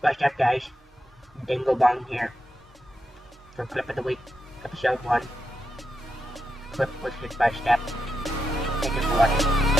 What's up, guys? Dingo Bong here. For Clip of the Week, Episode 1. Clip was hit by step. Thank you for watching.